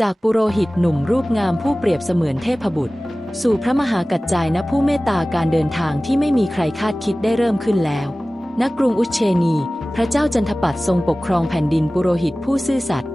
จากปุโรหิตหนุ่มรูปงามผู้เปรียบเสมือนเทพบุตร สู่พระมหากัจจายนะผู้เมตตาการเดินทางที่ไม่มีใครคาดคิดได้เริ่มขึ้นแล้ว ณ กรุงอุชเชนี พระเจ้าจันทปัตทรงปกครองแผ่นดินปุโรหิตผู้ซื่อสัตย์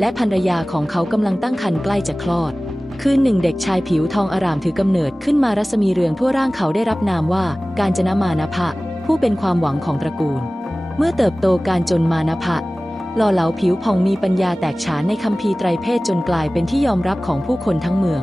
และภรรยาของเขากำลังตั้งครรภ์ใกล้จะคลอด คืนหนึ่งเด็กชายผิวทองอารามถือกำเนิดขึ้นมารัศมีเรืองทั่วร่างเขาได้รับนามว่าการจนมานพะผู้เป็นความหวังของตระกูล เมื่อเติบโตการจนมานพะ หล่อเหลาผิวผ่องมีปัญญาแตกฉานในคัมภีร์ไตรเพศจนกลายเป็นที่ยอมรับของผู้คนทั้งเมือง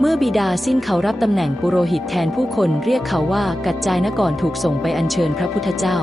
เมื่อบิดาสิ้นเขารับตำแหน่งปุโรหิตแทนผู้คนเรียกเขาว่ากัจจายนะก่อนถูกส่งไปอัญเชิญพระพุทธเจ้า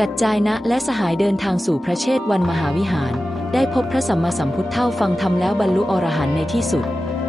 กัจจายนะและสหายเดินทางสู่พระเชษฐวันมหาวิหาร ได้พบพระสัมมาสัมพุทธเท่าฟังธรรมแล้วบรรลุอรหันต์ในที่สุด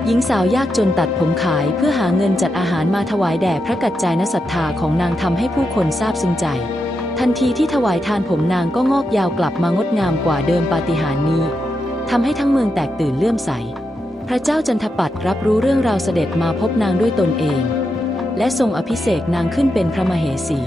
หญิงสาวยากจนตัดผมขายเพื่อหาเงินจัดอาหารมาถวายแด่พระกัจจายนศรัทธาของนางทำให้ผู้คนซาบซึ้งใจ ทันทีที่ถวายทานผมนางก็งอกยาวกลับมางดงามกว่าเดิมปาฏิหาริย์นี้ทำให้ทั้งเมืองแตกตื่นเลื่อมใส พระเจ้าจันทปัตรับรู้เรื่องราวเสด็จมาพบนางด้วยตนเอง และทรงอภิเษกนางขึ้นเป็นพระมเหสี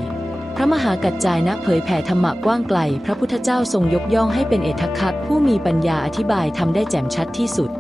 พระมหากัจจายนะเผยแผ่ธรรมะกว้างไกล พระพุทธเจ้าทรงยกย่องให้เป็นเอตทัคคะผู้มีปัญญาอธิบายทำได้แจ่มชัดที่สุด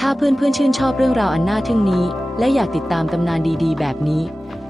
ถ้าเพื่อนๆชื่นชอบเรื่องราวอันน่าทึ่งนี้ และอยากติดตามตำนานดีๆ แบบนี้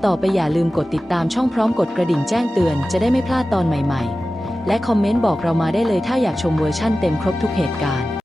ต่อไปอย่าลืมกดติดตามช่องพร้อมกดกระดิ่งแจ้งเตือนจะได้ไม่พลาดตอนใหม่ๆ และคอมเมนต์บอกเรามาได้เลยถ้าอยากชมเวอร์ชั่นเต็มครบทุกเหตุการณ์